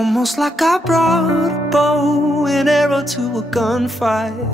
Almost like I brought a bow and arrow to a gunfight.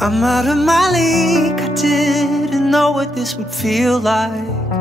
I'm out of my league, I didn't know what this would feel like.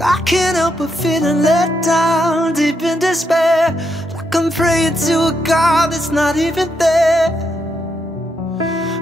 I can't help but feeling let down, deep in despair. Like I'm praying to a God that's not even there.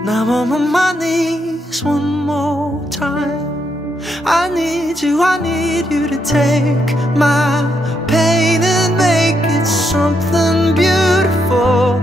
Now I'm on my knees one. I need you, I need you to take my pain and make it something beautiful.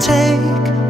Take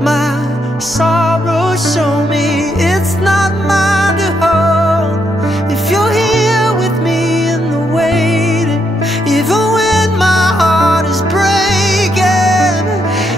my sorrow, show me it's not mine to hold. If you're here with me in the waiting, even when my heart is breaking,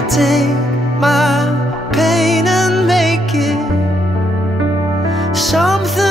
take my pain and make it something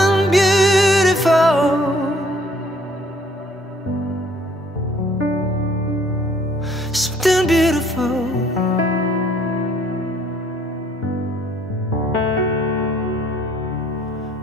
Something beautiful.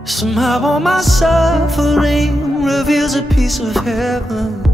Somehow all my suffering reveals a piece of heaven.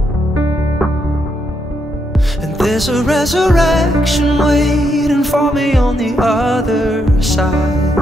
And there's a resurrection waiting for me on the other side.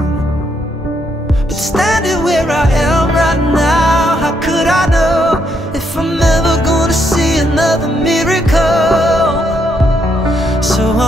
But standing where I am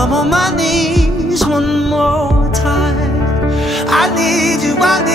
I'm on my knees one more time. I need you, I need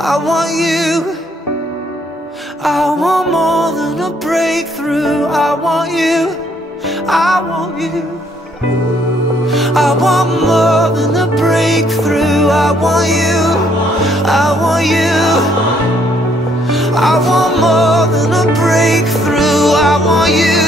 I want you. I want more than a breakthrough. I want you. I want you. I want more than a breakthrough. I want you. I want you. I want more than a breakthrough. I want you.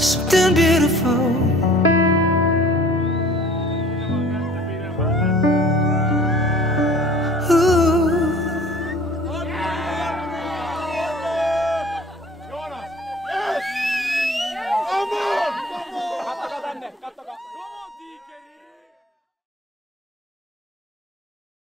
Something beautiful.